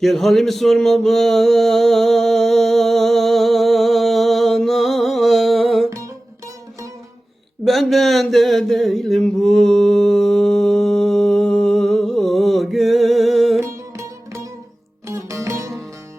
Gel halimi sorma bana. Ben bende değilim bugün.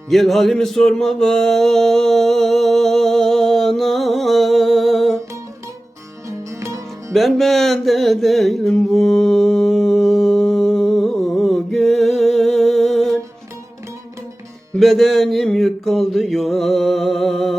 Gel halimi sorma bana. Ben bende değilim bugün Bedenim yük kaldı yana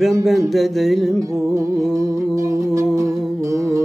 Ben bende değilim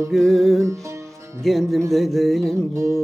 bugün. Kendimde değilim bugün.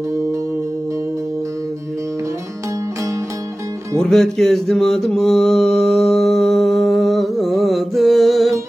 Gurbet gezdim adım adım.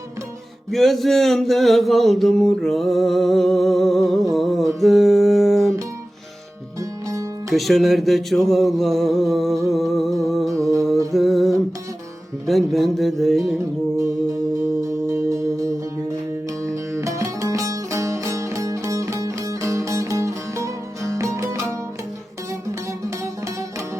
Gözümde kaldı muradım Köşelerde çok ağladım Ben bende değilim bugün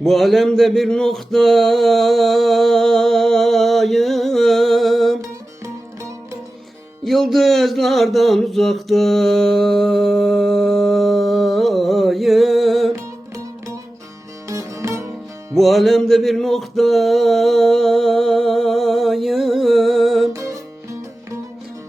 Bu alemde bir noktayım. Yıldızlardan uzaktayım. Bu alemde bir noktayım.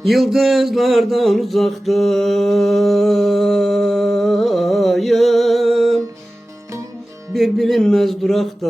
Yıldızlardan uzaktayım bir bilinmez duraktayım.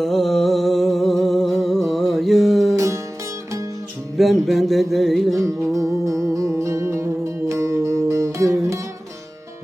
Ben bende değilim bugün.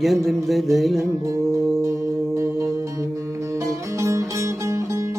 Kendimde değilim bugün.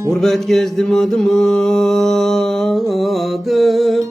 Gurbet gezdim adım adım.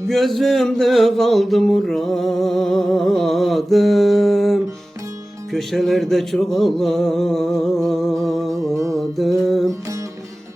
Gözümde kaldı muradım Köşelerde çok ağladım.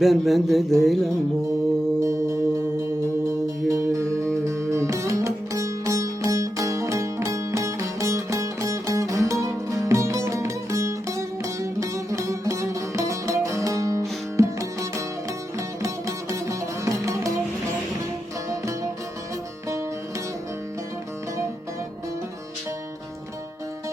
Ben bende değilim bugün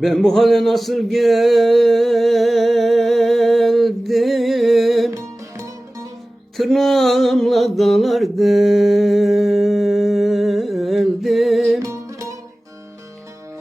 Ben bu hale nasıl geldim? Tırnağımla dalar deldim.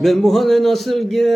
Ben bu hale nasıl geldim?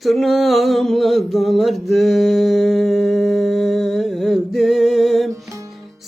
Tırnağımla dalar deldim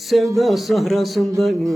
Sevda sahrasında öldüm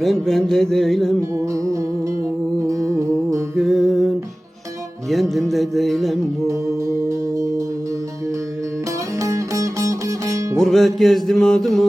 ben bende değilim bugün. Kendimde değilim bugün. Gurbet gezdim adım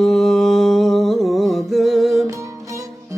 adım.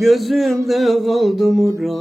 Gözümde kaldı muradım.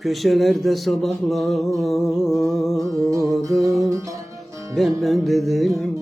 Köşelerde sabahladım Ben bende değilim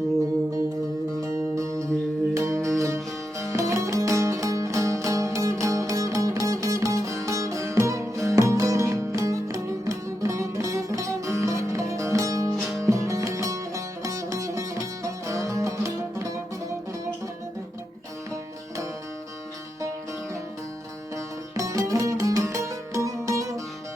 bugün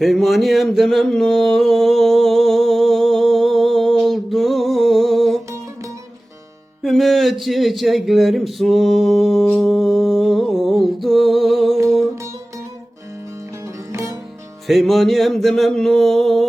Feymaniyem demem ne oldu Ümit çiçeklerim soldu. Feymaniyem demem ne oldu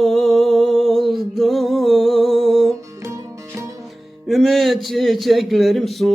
Ümit çiçeklerim soldu.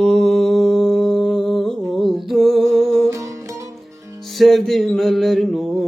Sevdiğim ellerin oldu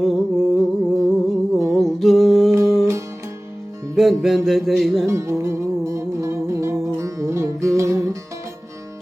Ben bende değilim bugün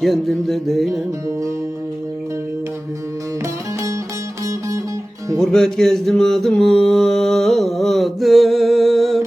Kendimde değilim bugün Gurbet gezdim adım adım.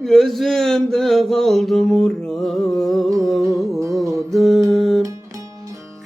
Gözümde kaldı muradım.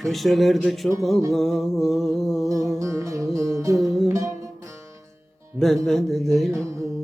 Köşelerde çok ağladım. Ben bende değilim bu